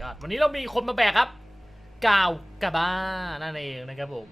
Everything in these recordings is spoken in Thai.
ยอดวันนี้เรามีคนมาแบกครับกาวกาบ้านั่นเองนะครับผม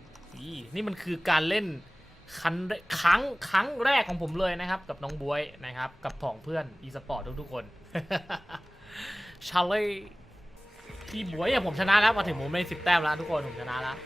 นี่มันคือการเล่นครั้งครั้งครั้งแรกของผมเลยนะครับ กับน้องบวยนะครับ กับผองเพื่อนอีสปอร์ตทุกๆคนชาเล่พี่บวยอย่างผมชนะแล้วมาถึงผมในสิบแต้มแล้วทุกคนผมชนะแล้ว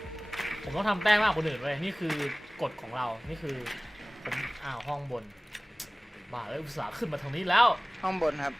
ผมต้องทำแต้มมากกว่าคนอื่นเว้ยนี่คือกฎของเรานี่คือผมอ้าวห้องบนบ้าเอ้ยอุตส่าห์ขึ้นมาทางนี้แล้ว ห้องบนครับ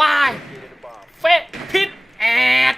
ว้ายเฟะพิษแอด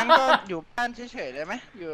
งั้นก็อยู่บ้านเฉยๆเลยไหมอยู่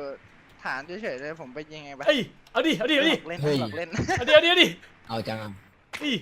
ฐานเฉยๆเลยผมไปยิงไงไปเอ้ยเอาดิเอาดิเอาดิเล่นเฮ้ยหลอกเล่นเอาดิเอาดิเอาดิเอาจังอะนี่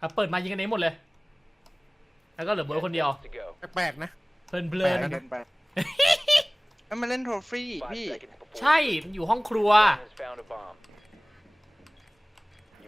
อะเปิดมายิงกันเองหมดเลย แล้วก็เหลือบวยคนเดียว แปลกๆนะเพลินเพลิแปลนกเกินไปเอ้ยมาเล่นโทรฟรีพี่ ใช่ มันอยู่ห้องครัว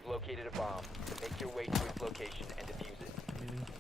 You've located a bomb. Make your way to its location and defuse it.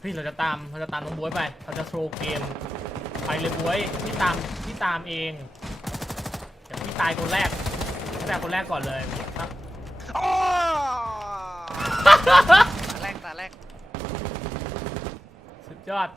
เฮ้ยเราจะตามเราจะตามน้องบวยไปเราจะโทรเกมไปเลยบวยพี่ตามพี่ตามเองเดี๋ยวพี่ตายคนแรกพี่ตายคนแรกก่อนเลยครับโอ้ตาแรกตาแรกสุดยอด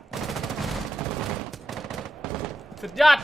สุดยอด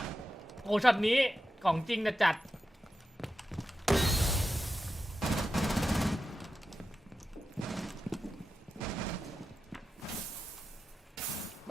โอ้ช็อตนี้ของจริงจะจัด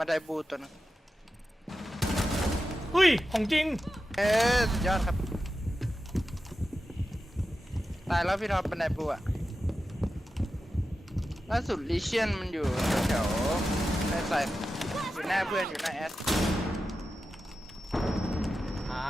มาไดบูตัวนึงเฮ้ย ของจริง เอ๊ะสุดยอดครับ ตายแล้วพี่ท็อปบันไดบูอะล่าสุดลิเชียนมันอยู่แถวๆในสายอยู่หน้าเพื่อนอยู่หน้าแอดอ่า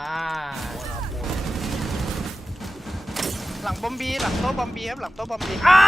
หลังบอมบีหลังโต๊ะบอมบีครับหลังโต๊ะบอมบี อ่า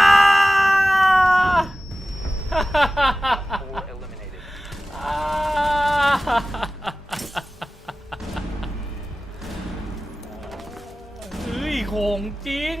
งจริง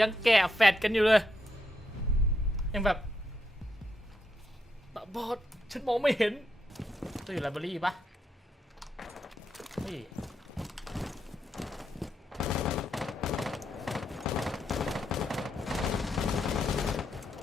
ยังแกะแฟดกันอยู่เลย ยังแบบตาบอดฉันมองไม่เห็นตัวอยู่ไลบรารีปะเฮ้ย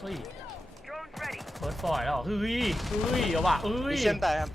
เฮ้ยเฟิร์สฟอยแล้วเหรอเฮ้ยเฮ้ยเอาว่ะเฮ้ยลิเชียนตายครับ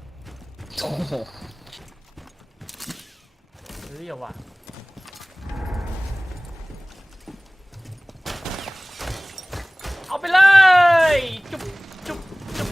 โอ้โหเฮ้ยเอาว่ะ เอาไปเลย จุ๊บจุ๊บจุ๊บ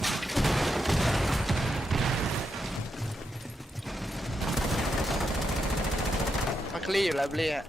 มาคลี่อยู่ไลบรารีฮะ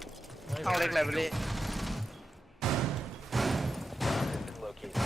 ฮ้ยห้องเล็กไลบรารี Been located.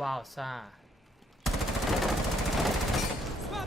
ว้าวซ่า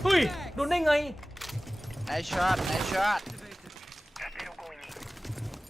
เฮ้ยโดนได้ไงไนช็อตไนช็อต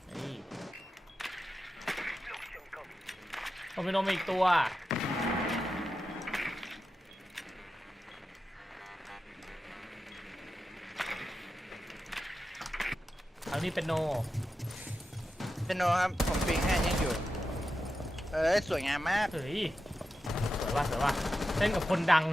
เฮ้ย ผมเป็นนมอีกตัวอันนี้เป็นโน เป็นโนครับ ผมปิงให้ยังอยู่ เอ้ยสวยงามมาก เฮ้ยสวยว่ะสวยว่ะเล่นกับคนดัง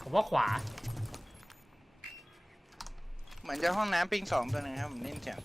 ผมว่าขวา เหมือนจะห้องน้ำปิงสองตัวหนึงครับ ผมนิ่เสียง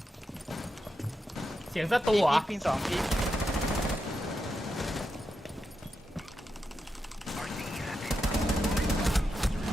เสียงศัตรูเหรอพีคปิงสองพีค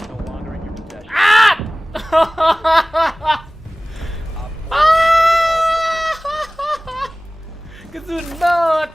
No longer in your possession. อ้าด Op อ้า four eliminated all กระสุนเบิด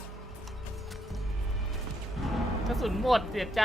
กระสุนหมดเสียใจ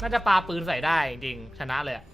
น่าจะปาปืนใส่ได้จริงๆชนะเลยอะ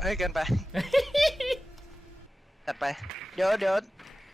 เอ้ยเกินไป จัดไป เดี๋ยวเดี๋ยว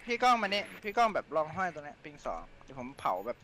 พี่ก้องมานี่พี่ก้องแบบลองห้อยตัวเนี้ยปิงสองเดี๋ยวผมเผาแบบ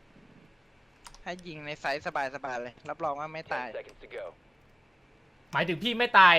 ให้ยิงในไซส์สบายๆเลย รับรองว่าไม่ตาย Ten seconds to go. หมายถึงพี่ไม่ตาย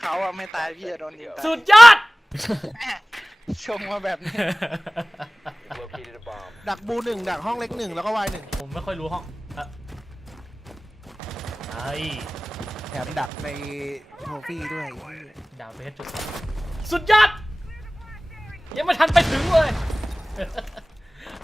เขาอะไม่ตายพี่จะโดนยิงตายสุดยอด ชงมาแบบนี้ You've located a bomb. ดักบูหนึ่งดักห้องเล็กหนึ่งแล้วก็วายหนึ่งผมไม่ค่อยรู้ห้องเอ่อไอ้แถมดักในโทฟี่ด้วย ดาวไปแค่จุดสุดยอด ยังไม่ทันไปถึงเลย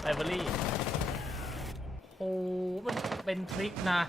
ไลบรารีโอ้มันเป็นทริคนะ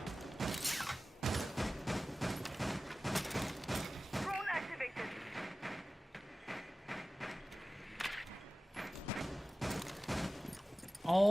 อ๋อ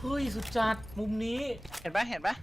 เฮ้ย สุดจัด มุมนี้ เห็นปะเห็นปะ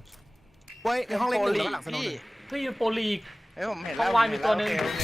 ไว้ในห้องเล็กหนึ่งแล้วก็หลังสโนว์หพี่นึ่งเฮ้ยโปรลีก เฮ้ยผมเห็นห้แล้อวงวายผมีเห็ตัวหนึ่ง โอเคโอเค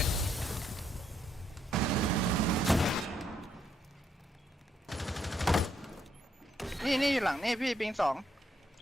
นี่นี่อยู่หลังนี่พี่ปิงสอง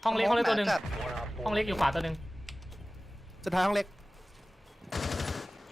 ห้องเล็กห้องเล็กตัวหนึ่งจัด One op ห้อง4เล็กอยู่ขวาตัวหนึ่งสุดท้ายห้องเล็ก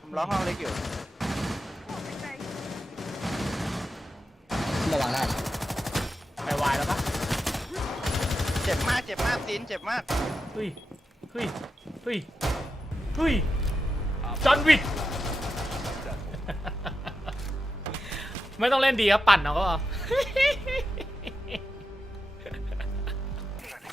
ผมล็อกห้องเล็กอยู่ ระวังได้ไปวายแล้วปะเจ็บมาก เจ็บมากซีนเจ็บมาก เฮ้ย เฮ้ย เฮ้ย เฮ้ย จอห์นวิก ไม่ต้องเล่นดีครับปั่นเอาก็พอ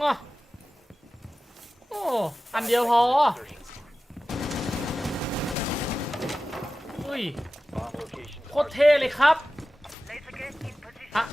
ง้อโอ้อันเดียวพออุ้ย Bomb location โคตรเท่เลยครับอะ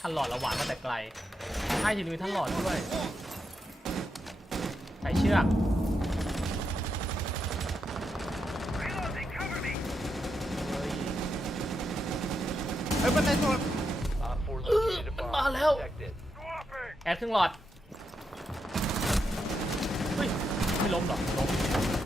ท่าน หลอดระหว่างมาแต่ไกลใช่จริงๆมีท่านหลอดด้วยใช้เชือกเฮ้ยมันได้ตัว Op 4 located a bomb. มาแล้ว Protect it. แอดครึ่งหลอดเฮ้ยไม่ล้มหรอกล้ม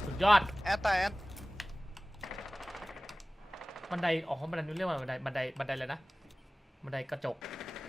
สุดยอดแอดตายแอดบันไดอ๋อบันไดนู้นเรียกว่าบันไดบันไดบันไดเลยนะบันไดกระจก Op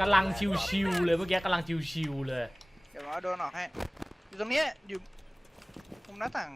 กำลัง four last ชิวๆเลยเมื่อกี้กำลังชิวๆเลย เดี๋ยวเอาโดนออกให้ อยู่ตรงเนี้ยอยู่มุมหน้าต่าง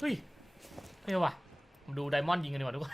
เฮ้ยเฮ้ยว่ะมาดูไดมอนด์ยิงกันดีกว่าทุกคน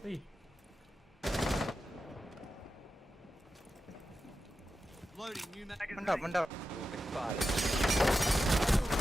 เฮ้ยมันดับมันดับ spotted.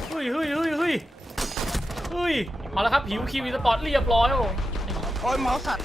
เฮ้ยเฮ้ยเฮ้ยเฮ้ยเฮ้ยเอาละครับผิวคิวสปอร์ตเรียบร้อยโอ้โอ้ยเมาส์สั่น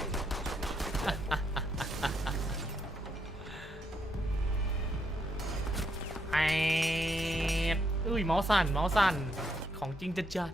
ไอ้เอ้ยเมาส์สั่นเมาส์สั่นของจริงจะจัด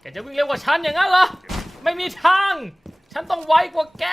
แกจะวิ่งเร็วกว่าฉันอย่างนั้นเหรอ ไม่มีทาง ฉันต้องไวกว่าแก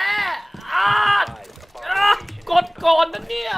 อ้า Guys, a bomb อะ location กดก่อนนะเนี่ย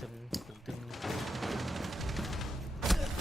ตึมตึมตึม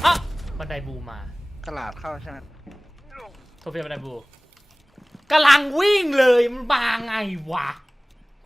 อะบันไดบูมากระลาดเข้าใช่ไหมโทเฟียบันไดบูกำลังวิ่งเลยมันมาไงวะ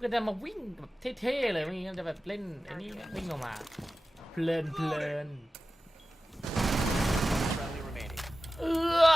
ก็จะมาวิ่งแบบเท่ๆเลยเมื่อกี้มันจะแบบเล่นไอ้นี่วิ่งออกมาเพลินเพลิน friendly remaining. เอื้อ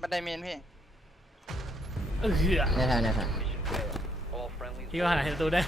บันไดเมนพี่ เอื้อในทางในทาง Mission failed. All friendlies พี่ก็หันประตูได้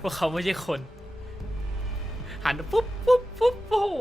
พวกเขาไม่ใช่คน หันปุ๊บปุ๊บปุ๊บโอ้โห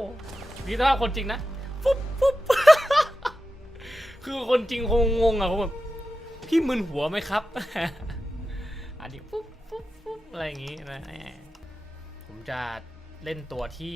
นี่ถ้าคนจริงนะปุ๊บปุ๊บ คือคนจริงคงงงอะผมแบบพี่มึนหัวไหมครับ อันนี้ปุ๊บปุ๊บปุ๊บอะไรอย่างงี้นะแหมผมจะเล่นตัวที่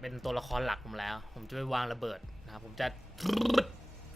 เป็นตัวละครหลักผมแล้ว ผมจะไปวางระเบิดนะครับผมจะ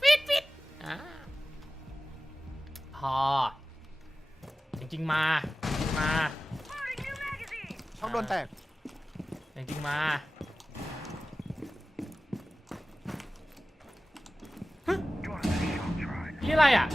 ฟิตฟิตอ่าพอ จริงๆมาจริงๆมาห้องโดนแตกจริงๆมาฮะนี่อะไรอะ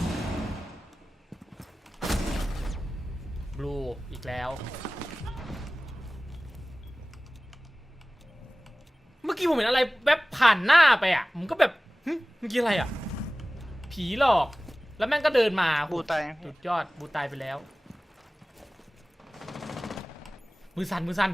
บลูอีกแล้ว เมื่อกี้ผมเห็นอะไรแวบผ่านหน้าไปอะผมก็แบบหึเมื่อกี้อะไรอะ ผีหลอก แล้วแม่งก็เดินมาบูตายสุดยอดบูตายไปแล้ว มือสั่นมือสั่น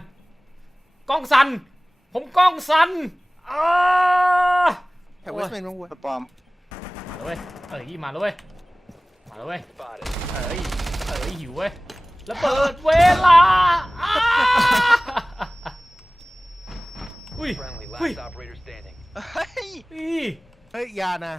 กล้องสั่นผมกล้องสั่นอ้าแถวเวสเมนต์มังวัวตัวปลอมมาแล้วเว้ยเอ้ยมาแล้วเว้ยมาแล้วเว้ย spotted. เอ้ยเอ้ยหิวเว้ย แล้วเปิดเวลาอ้าอุ้ย Friendly, Ui. last operator standing. เฮ้ย อีเฮ้ยอยานะ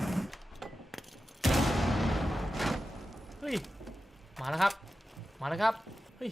เฮ้ย มาแล้วครับ มาแล้วครับ เฮ้ย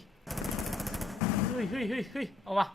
เฮ้ยเฮ้ยเฮ้ยเฮ้ยเอามา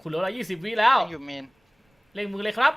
คุณเหลือเวลา20 วิแล้ว อยู่เมนเล่งมือเลยครับ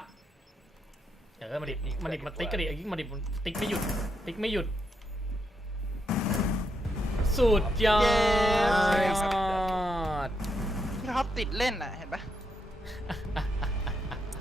เออมาดิมาดิมาติ๊กกระดิยิงมาดิมันติ๊กไม่หยุด ติ๊กไม่หยุด สุดยอด พี่ท็อปติดเล่นอะเห็นปะ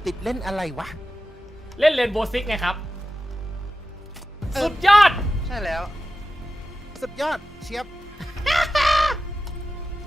ติดเล่นอะไรวะ เล่นเลนโบว์ซิกไงครับ สุดยอด ใช่ช่แล้ว สุดยอดเชียบ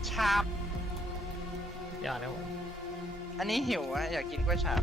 ชาบ ยอดนะผม อันนี้หิวอะอยากกินกล้วยฉาบ